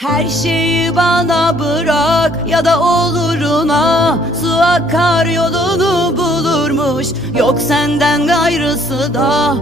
Her şeyi bana bırak ya da oluruna Su akar yolunu bulurmuş. Yok senden gayrısı da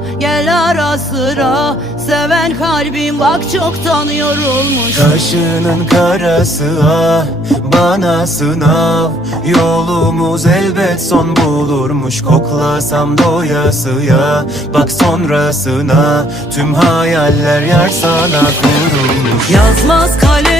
sıra. Seven kalbim bak çoktan yorulmuş Kaşının karası ah bana sınav. Yolumuz elbet son bulurmuş Koklasam doyasıya Bak sonrasına Tüm hayaller yer sana kurulmuş. Yazmaz kalem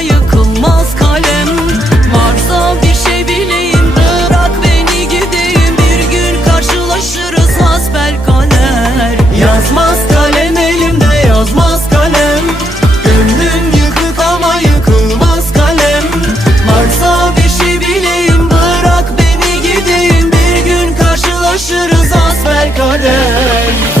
asmer kader